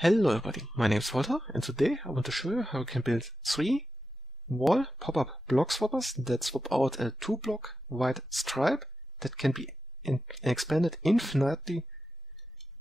Hello everybody, my name is Walter and today I want to show you how you can build three wall pop-up block swappers that swap out a two block wide stripe that can be in expanded infinitely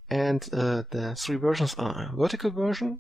and uh, the three versions are a vertical version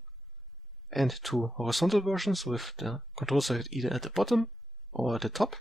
and two horizontal versions with the control circuit either at the bottom or at the top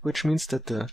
which means that the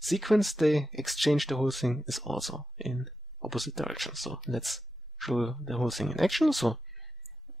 sequence they exchange the whole thing is also in opposite directions. So let's show the whole thing in action. So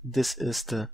this is the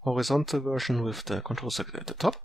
horizontal version with the control circuit at the top.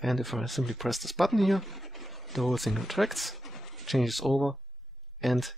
And if I simply press this button here, the whole thing retracts, changes over, and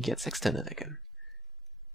gets extended again.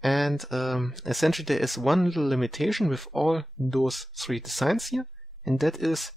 And um, essentially there is one little limitation with all those three designs here, and that is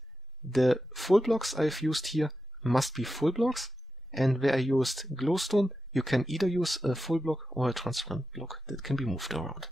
the full blocks I've used here must be full blocks, and where I used glowstone, you can either use a full block or a transparent block that can be moved around.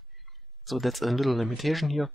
So that's a little limitation here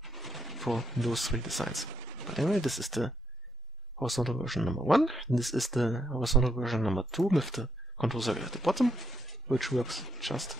for those three designs. But anyway, this is the horizontal version number one. This is the horizontal version number two with the control circuit at the bottom, which works just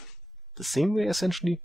the same way essentially.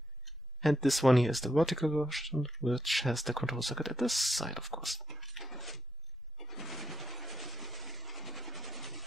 And this one here is the vertical version, which has the control circuit at the side, of course.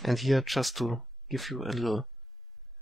And here, just to give you a little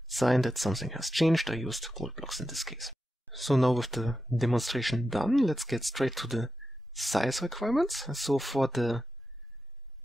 sign that something has changed, I used gold blocks in this case. So now with the demonstration done, let's get straight to the size requirements. So for the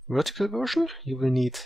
vertical version, you will need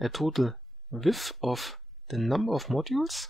a total width of the number of modules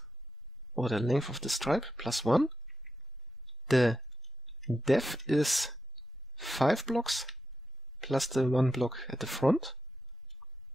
or the length of the stripe plus one. The depth is five blocks plus the one block at the front.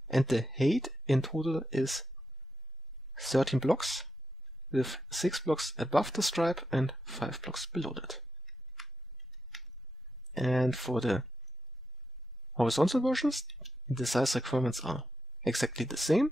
And the height in total is 13 blocks with 6 blocks above the stripe and 5 blocks below that. And for the horizontal versions, the size requirements are exactly the same.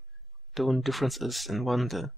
The only difference is in one the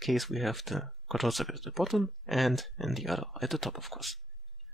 case we have the control circuit at the bottom and in the other at the top of course.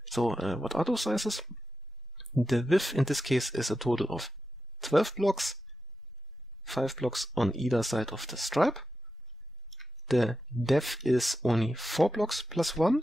So uh, what are those sizes? The width in this case is a total of 12 blocks, 5 blocks on either side of the stripe, the depth is only 4 blocks plus 1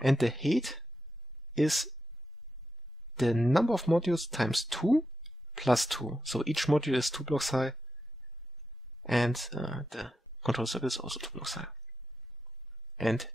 and the height is the number of modules times 2 plus 2. So each module is 2 blocks high and uh, the control circuit is also 2 blocks high. And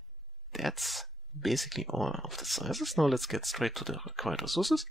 that's basically all of the sizes. Now let's get straight to the required resources.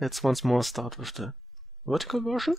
Let's once more start with the vertical version.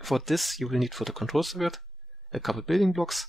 For this you will need for the control circuit a couple building blocks,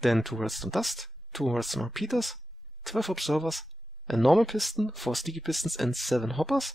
then two redstone dust, two redstone repeaters, 12 observers, a normal piston, 4 sticky pistons and 7 hoppers,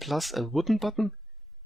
plus a wooden button,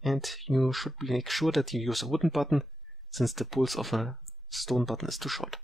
and you should make sure that you use a wooden button since the pulse of a stone button is too short.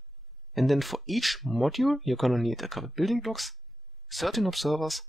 And then for each module you're gonna need a couple building blocks, 13 observers,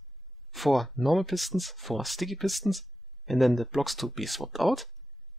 4 normal pistons, 4 sticky pistons, and then the blocks to be swapped out.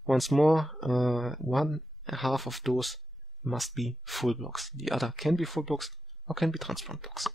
Once more, uh, one half of those must be full blocks. The other can be full blocks or can be transparent blocks.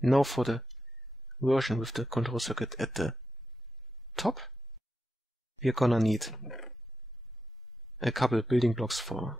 Now for the version with the control circuit at the top, we're gonna need a couple building blocks for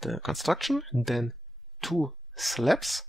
the construction, and then two slabs,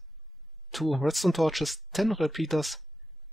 two redstone torches, 10 repeaters,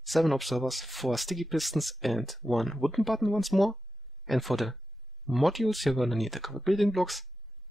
7 observers, 4 sticky pistons, and one wooden button once more. And for the modules, you're gonna need a couple building blocks,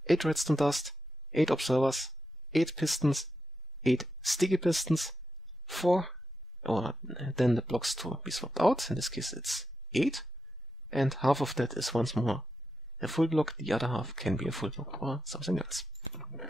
8 redstone dust, 8 observers, 8 pistons, 8 sticky pistons, 4, or uh, then the blocks to be swapped out, in this case it's 8, and half of that is once more a full block, the other half can be a full block or something else.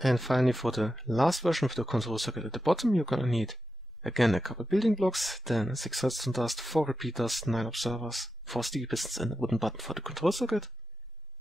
And finally for the last version of the control circuit at the bottom, you're gonna need again a couple building blocks, then 6 redstone dust, 4 repeaters, 9 observers, 4 sticky pistons and a wooden button for the control circuit.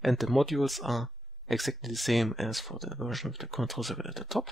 And the modules are exactly the same as for the version of the control circuit at the top,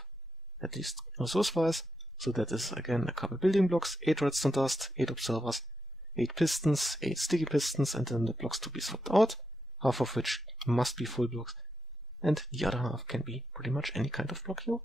at least resource-wise. So that is again a couple building blocks, 8 redstone dust, 8 observers, 8 pistons, 8 sticky pistons, and then the blocks to be swapped out, half of which must be full blocks, and the other half can be pretty much any kind of block you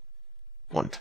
want.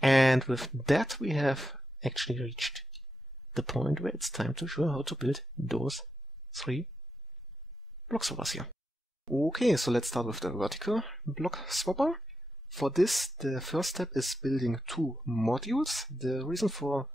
And with that we have actually reached the point where it's time to show how to build those three block swappers here. Okay, so let's start with the vertical block swapper. For this, the first step is building two modules. The reason for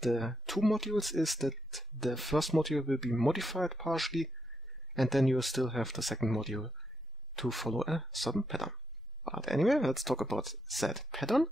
the two modules is that the first module will be modified partially, and then you still have the second module to follow a certain pattern. But anyway, let's talk about that pattern.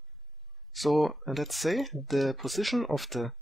So let's say the position of the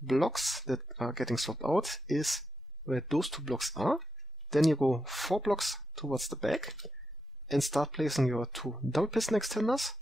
blocks that are getting swapped out is where those two blocks are. Then you go four blocks towards the back and start placing your two double piston extenders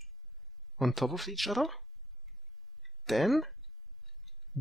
on top of each other. Then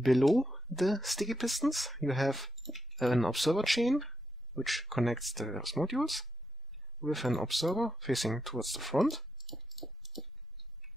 below the sticky pistons you have an observer chain which connects the various modules with an observer facing towards the front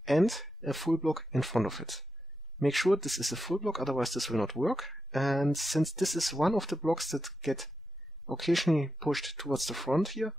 and a full block in front of it. Make sure this is a full block, otherwise this will not work. And since this is one of the blocks that get occasionally pushed towards the front here,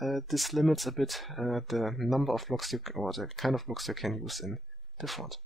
uh, this limits a bit uh, the number of blocks you or the kind of blocks you can use in the front.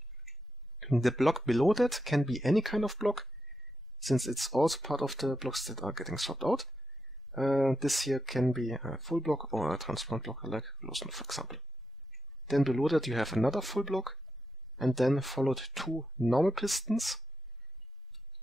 The block below that can be any kind of block, since it's also part of the blocks that are getting swapped out. Uh, this here can be a full block or a transparent block like glowstone for example. Then below that you have another full block and then followed two normal pistons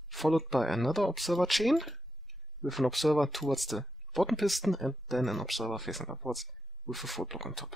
followed by another observer chain with an observer towards the bottom piston and then an observer facing upwards with a full block on top.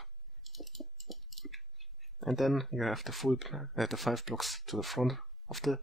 And then you have the full uh, the five blocks to the front of the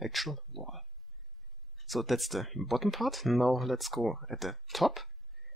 actual wall. So that's the bottom part. Now let's go at the top.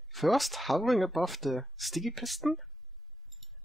First, hovering above the sticky piston,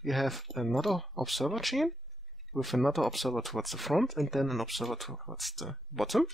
you have another observer chain with another observer towards the front and then an observer towards the bottom.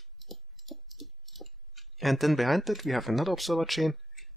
And then behind that we have another observer chain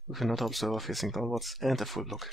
with another observer facing downwards and a full block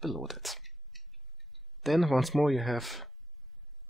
below that. Then once more you have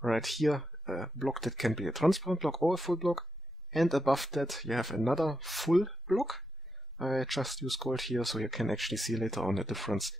right here a block that can be a transparent block or a full block and above that you have another full block. I just use gold here so you can actually see later on the difference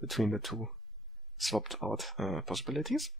between the two swapped out uh, possibilities.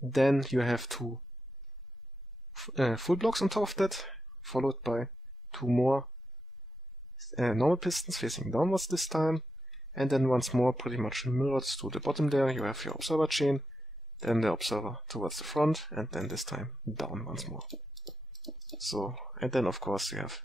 Then you have two uh, full blocks on top of that, followed by two more uh, normal pistons facing downwards this time, and then once more pretty much mirrored to the bottom there, you have your observer chain, then the observer towards the front, and then this time down once more. So, and then of course you have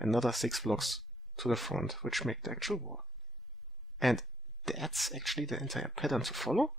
another six blocks to the front, which make the actual wall. And that's actually the entire pattern to follow,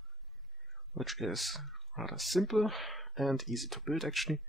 which is rather simple and easy to build actually.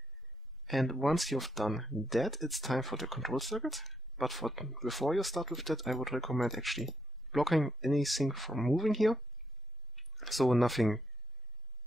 And once you've done that, it's time for the control circuit. But for before you start with that, I would recommend actually blocking anything from moving here, so nothing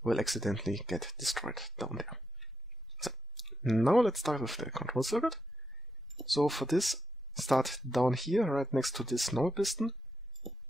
will accidentally get destroyed down there. Now let's start with the control circuit. So for this, start down here, right next to this normal piston,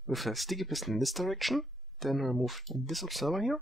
with a sticky piston in this direction. Then remove this observer here,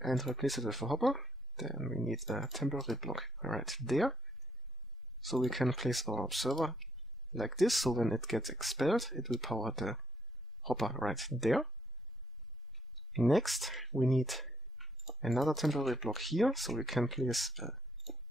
and replace it with a hopper. Then we need a temporary block right there. So we can place our observer like this, so when it gets expelled, it will power the hopper right there. Next, we need another temporary block here, so we can place a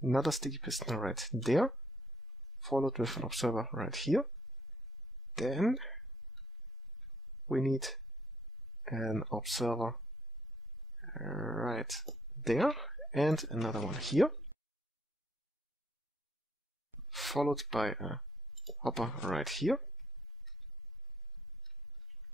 another sticky piston right there, followed with an observer right here. Then we need an observer uh, right there and another one here, followed by a hopper right here.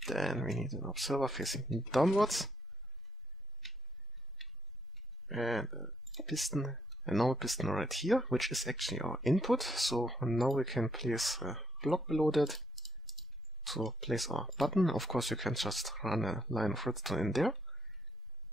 Then we need an observer facing downwards and a piston a normal piston right here, which is actually our input. So now we can place a block below that to place our button. Of course, you can just run a line of redstone in there.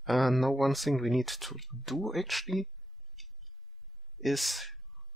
Uh, now one thing we need to do actually is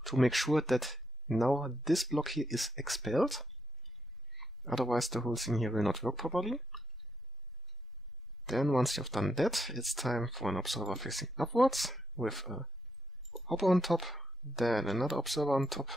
to make sure that now this block here is expelled. Otherwise the whole thing here will not work properly. Then once you've done that, it's time for an observer facing upwards with a hopper on top, then another observer on top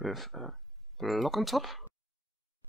with a block on top,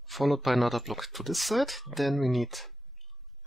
followed by another block to this side. Then we need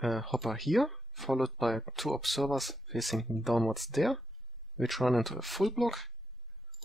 a hopper here, followed by two observers facing downwards there, which run into a full block,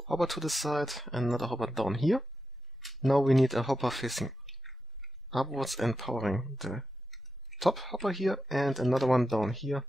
hopper to the side, and another hopper down here. Now we need a hopper facing upwards and powering the top hopper here and another one down here.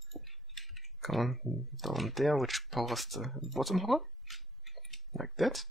Come on, down there, which powers the bottom hopper. Like that.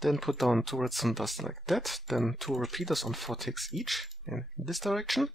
Then put down two redstone dust like that. Then two repeaters on 4 ticks each in this direction.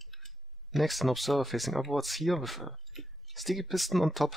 Next an observer facing upwards here with a sticky piston on top.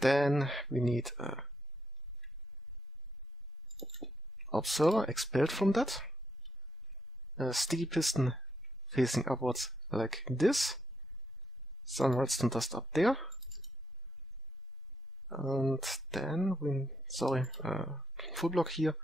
Then we need a observer expelled from that. A sticky piston facing upwards like this. Some redstone dust up there. And then we, sorry, uh, full block here.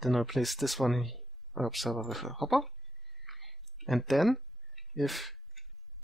Then I place this one an observer with a hopper. And then, if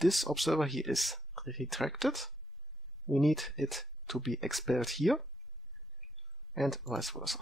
this observer here is retracted, we need it to be expelled here, and vice versa.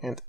And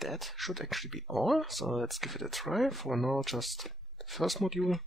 that should actually be all, so let's give it a try. For now, just the first module.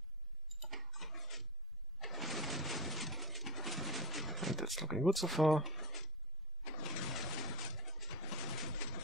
And that's looking good so far.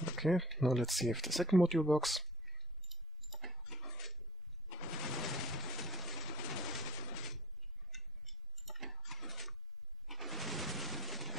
Okay, now let's see if the second module works.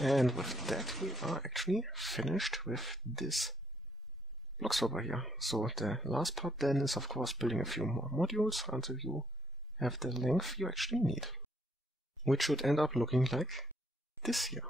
And with that we are actually finished with this block swapper here. So the last part then is of course building a few more modules until you have the length you actually need. Which should end up looking like this here.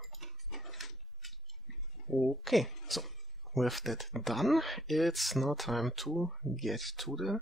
Okay, so with that done, it's now time to get to the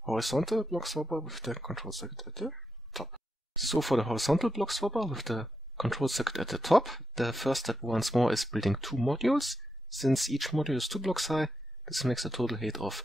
horizontal block swapper with the control circuit at the top. So for the horizontal block swapper with the control circuit at the top, the first step once more is building two modules. Since each module is two blocks high, this makes a total height of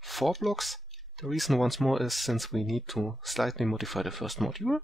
four blocks. The reason once more is since we need to slightly modify the first module.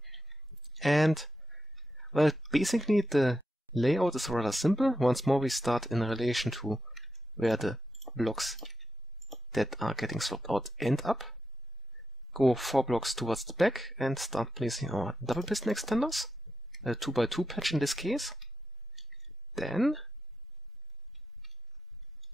And, well, basically the layout is rather simple. Once more we start in relation to where the blocks that are getting swapped out end up. Go four blocks towards the back and start placing our double piston extenders. A 2x2 patch in this case. Then,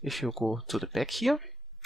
if you go to the back here,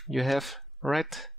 you have right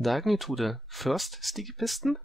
diagonally to the first sticky piston,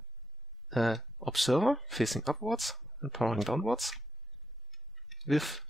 a observer facing upwards and powering downwards with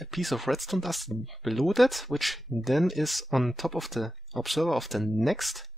a piece of redstone dust below that, which then is on top of the observer of the next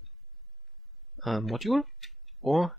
uh, module, or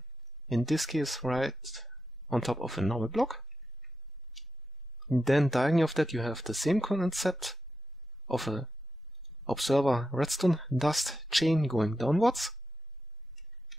in this case right on top of a normal block. then diagonally of that you have the same concept of a observer redstone dust chain going downwards.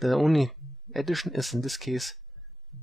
The only addition is in this case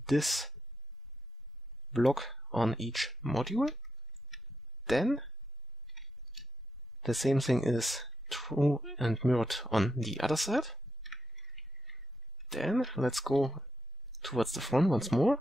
this block on each module. Then the same thing is true and mirrored on the other side. Then let's go towards the front once more.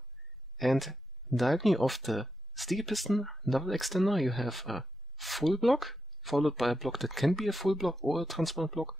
And diagonally of the sticky piston double extender you have a full block, followed by a block that can be a full block or a transparent block,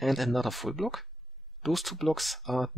and another full block. Those two blocks are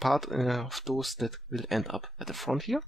part uh, of those that will end up at the front here.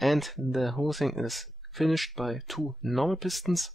And the whole thing is finished by two normal pistons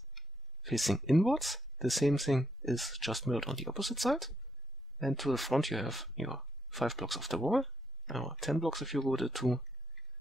facing inwards. The same thing is just mirrored on the opposite side. And to the front you have your five blocks of the wall, or 10 blocks if you go to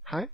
high.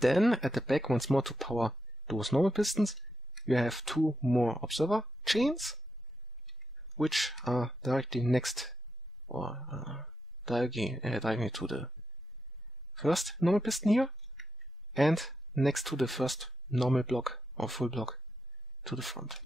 Then at the back once more to power those normal pistons, you have two more observer chains, which are directly next or uh, directly, uh, directly to the first normal piston here, and next to the first normal block or full block to the front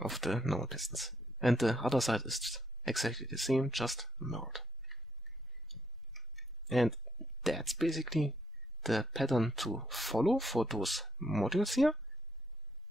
of the normal pistons. And the other side is exactly the same, just mirrored. And that's basically the pattern to follow for those modules here.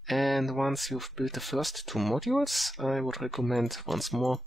And once you've built the first two modules, I would recommend once more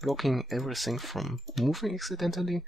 blocking everything from moving accidentally,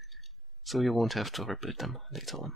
so you won't have to rebuild them later on.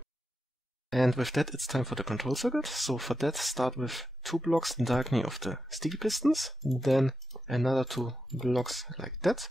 And with that, it's time for the control circuit. So for that, start with two blocks diagonally of the sticky pistons, then another two blocks like that.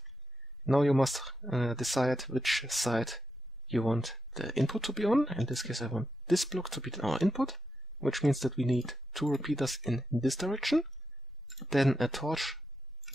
Now you must uh, decide which side you want the input to be on. In this case, I want this block to be our input, which means that we need two repeaters in this direction, then a torch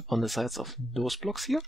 on the sides of those blocks here,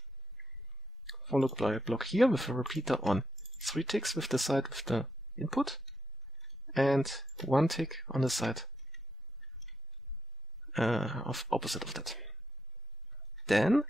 followed by a block here with a repeater on 3 ticks with the side with the input, and 1 tick on the side uh, of opposite of that. Then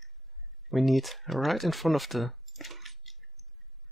we need right in front of the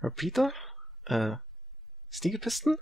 repeater a sticky piston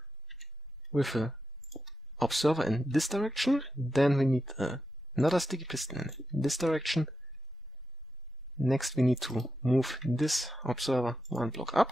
with a observer in this direction. Then we need uh, another sticky piston in this direction. Next we need to move this observer one block up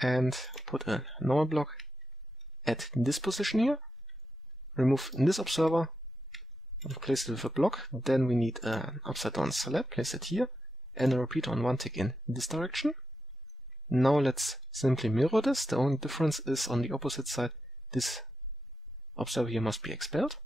and put a normal block at this position here. Remove this observer and place it with a block. Then we need an upside down slab, place it here, and a repeater on one tick in this direction. Now let's simply mirror this. The only difference is on the opposite side, this observer here must be expelled.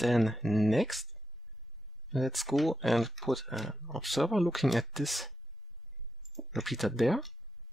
Then next, let's go and put an observer looking at this repeater there.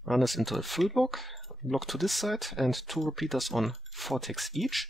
Run this into a full block, block to this side, and two repeaters on 4 ticks each.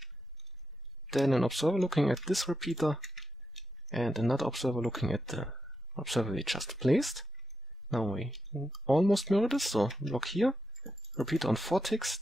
Then an observer looking at this repeater, and another observer looking at the observer we just placed. Now we almost mirror this, so block here, repeater on 4 ticks,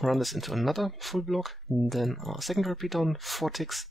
run this into another full block, then our second repeater on 4 ticks,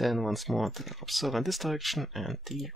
then once more the observer in this direction and the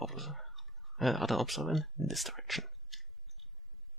uh, other observer in this direction.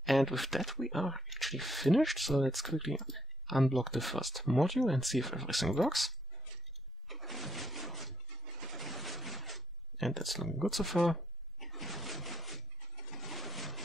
And with that we are actually finished, so let's quickly unblock the first module and see if everything works. And that's looking good so far.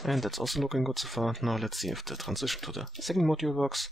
And that's also looking good so far. Now let's see if the transition to the second module works.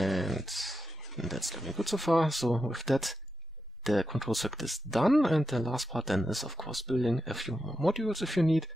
And that's looking good so far. So with that, the control circuit is done. And the last part then is, of course, building a few more modules if you need.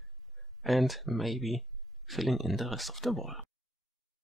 And maybe filling in the rest of the wall.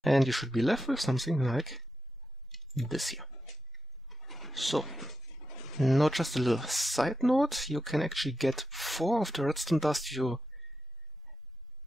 And you should be left with something like this here. So, not just a little side note, you can actually get four of the redstone dust you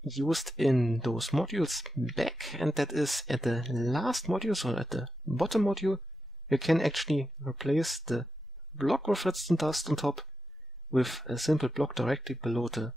used in those modules back and that is at the last module, so at the bottom module, you can actually replace the block with redstone dust on top with a simple block directly below the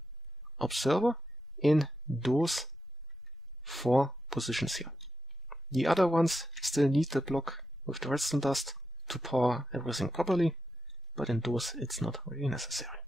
observer in those four positions here. The other ones still need the block with the redstone dust to power everything properly, but in those it's not really necessary.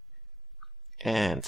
And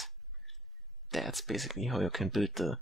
that's basically how you can build the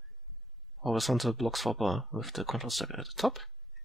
horizontal block swapper with the control circuit at the top,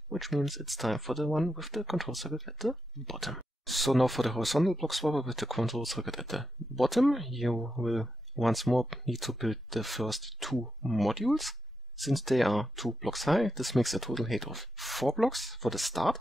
which means it's time for the one with the control circuit at the bottom. So now for the horizontal block swapper with the control circuit at the bottom, you will once more need to build the first two modules. Since they are two blocks high, this makes a total height of four blocks for the start.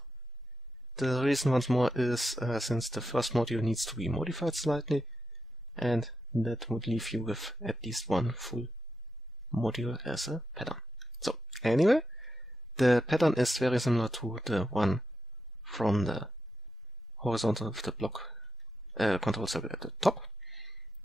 The reason once more is uh, since the first module needs to be modified slightly, and that would leave you with at least one full module as a pattern. So anyway, the pattern is very similar to the one from the horizontal of the block uh, control circuit at the top.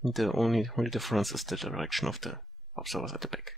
The only, only difference is the direction of the observers at the back.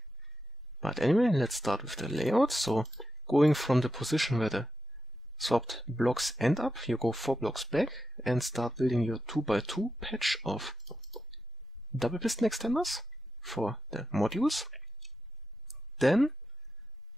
But anyway, let's start with the layout. So going from the position where the swapped blocks end up, you go four blocks back and start building your 2x2 patch of double piston extenders for the modules. Then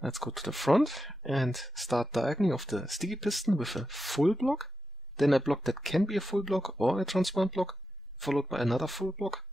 let's go to the front and start diagonally of the sticky piston with a full block, then a block that can be a full block or a transparent block, followed by another full block,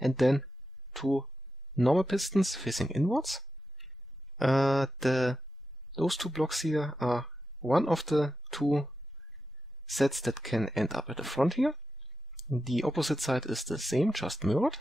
and then two normal pistons facing inwards. Uh, the those two blocks here are one of the two sets that can end up at the front here. The opposite side is the same, just mirrored.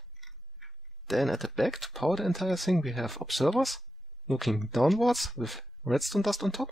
Then at the back, to power the entire thing, we have observers looking downwards with redstone dust on top.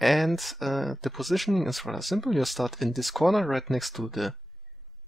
And uh, the positioning is rather simple. You start in this corner right next to the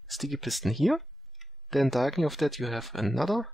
sticky piston here. Then diagonally of that you have another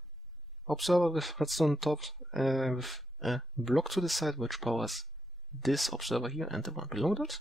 observer with redstone on top uh, with a block to the side which powers this observer here and the one below that.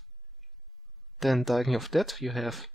Then diagonally of that you have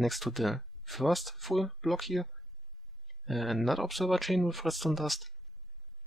next to the first full block here uh, another observer chain with redstone dust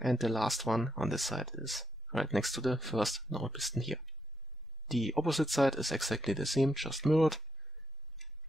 and the last one on this side is right next to the first normal piston here. The opposite side is exactly the same, just mirrored,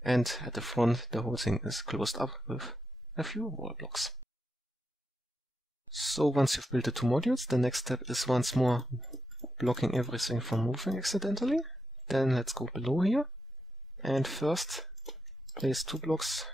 and at the front the whole thing is closed up with a few wall blocks. So once you've built the two modules, the next step is once more blocking everything from moving accidentally. Then let's go below here, and first place two blocks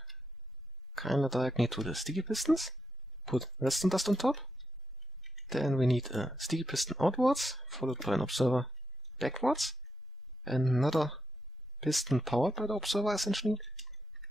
kinda diagonally to the sticky pistons, put redstone dust on top, then we need a sticky piston outwards, followed by an observer backwards. Another piston powered by the observer essentially.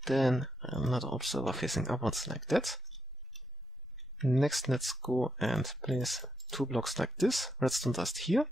Then another observer facing upwards like that. Next let's go and place two blocks like this, redstone dust here.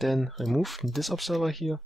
Then remove this observer here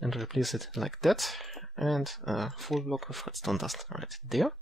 and replace it like that. And a full block of redstone dust right there.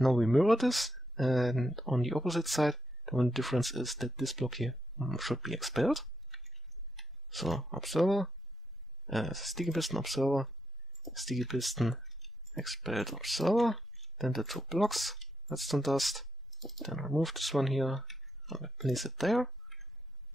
Now we mirror this and on the opposite side the only difference is that this block here mm, should be expelled. So observer, uh, sticky piston observer, sticky piston expelled observer, then the two blocks, redstone dust, then remove this one here, and place it there,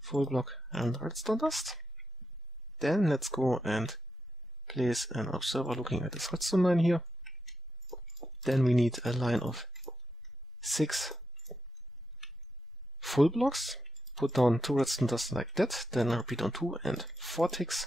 full block and redstone dust. Then let's go and place an observer looking at this redstone line here. Then we need a line of six full blocks, put down two redstone dust like that, then repeat on two and four ticks,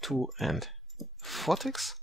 two and four ticks.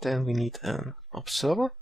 Then we need an observer.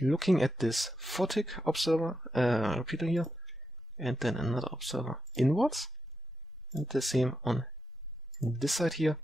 Looking at this four tick observer uh, repeater here, and then another observer inwards, and the same on this side here.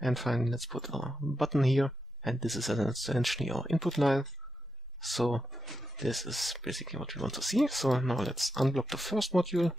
And finally, let's put a button here, and this is essentially our input line. So this is basically what we want to see. So now let's unblock the first module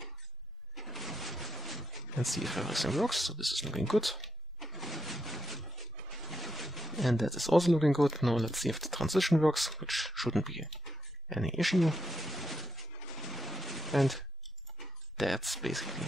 and see if everything works. So this is looking good. And that is also looking good. Now let's see if the transition works, which shouldn't be any issue. And that's basically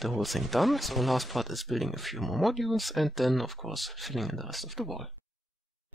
the whole thing done. So the last part is building a few more modules and then of course filling in the rest of the wall.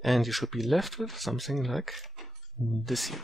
And you should be left with something like this here.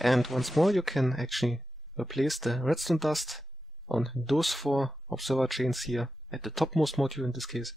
And once more you can actually replace the redstone dust on those four observer chains here at the topmost module in this case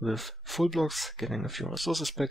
with full blocks, getting a few resources back.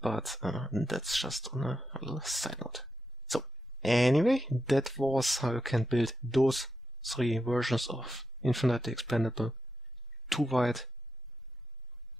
But uh, that's just on a, a little side note. So anyway, that was how you can build those three versions of infinitely expandable two wide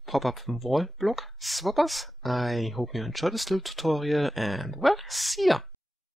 pop-up wall block swappers. I hope you enjoyed this little tutorial and well, see ya!